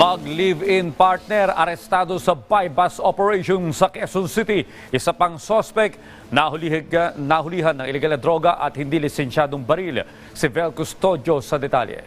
Mag-live-in partner arestado sa bypass operation sa Quezon City. Isa pang sospek nahulihan, nahulihan ng ilegal na droga at hindi lisensyadong baril. Si Vel Custodio sa detalye.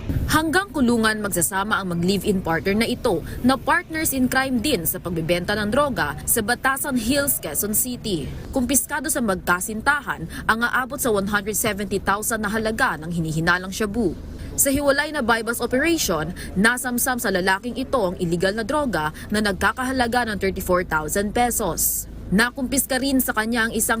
Hanggang kulungan magsasama ang mag-live-in partner na ito na partners in crime din sa pagbebenta ng droga sa Batasan Hills, Quezon City. Kumpiskado sa magkasintahan ang aabot sa 170,000 na halaga ng hinihinalang shabu. Sa hiwalay na bypass operation, nasamsam sa lalaking ito ang illegal na droga na nagkakahalaga ng 34,000 pesos. Nakumpiska rin sa kanya ang isang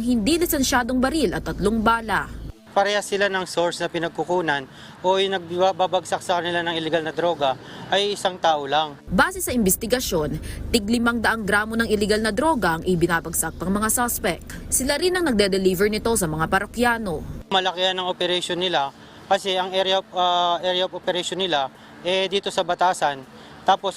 hindi lisensyadong baril at tatlong bala. Parehas sila ng source na pinagkukunan o yung nagbabagsak sa kanila ng illegal na droga ay isang tao lang. Base sa investigasyon, tig 500 gramo ng illegal na droga ang ibinabagsak pang mga suspect. Sila rin ang nagde-deliver nito sa mga parokyano. Malaki yan ang operation nila kasi ang area of, ah, area of operation nila eh dito sa Batasan. Tapos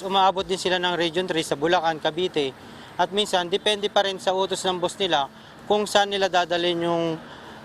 umaabot din sila ng Region 3 sa Bulacan, Cavite. At minsan depende pa rin sa utos ng boss nila kung saan nila dadalhin yung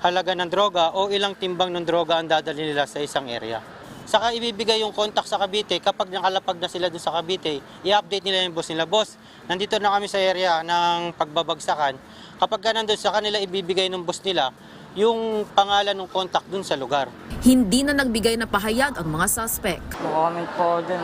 halaga ng droga o ilang timbang ng droga ang dadalhin nila sa isang area. Saka ibibigay yung contact sa Cavite kapag nakalapag na sila dun sa Cavite, i-update nila yung boss nila. Boss, nandito na kami sa area ng pagbabagsakan. Kapag ka nandun sa kanila, ibibigay ng boss nila yung pangalan ng contact dun sa lugar. Hindi na nagbigay na pahayag ang mga suspect. Comment po dun.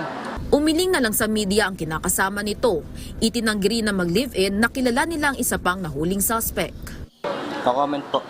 Umiling na lang sa media ang kinakasama nito. Itinanggi na mag-live-in na kilala nila ang isa pang nahuling suspect. Comment po.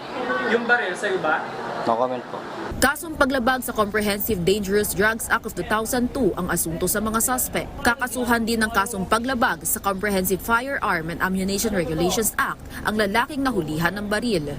Yung baril sa'yo ba? No comment po. Kasong paglabag sa Comprehensive Dangerous Drugs Act of 2002 ang asunto sa mga suspect. Kakasuhan din ng kasong paglabag sa Comprehensive Firearm and Ammunition Regulations Act ang lalaking nahulihan ng baril.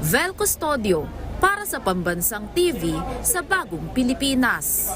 Vel Custodio para sa Pambansang TV sa Bagong Pilipinas.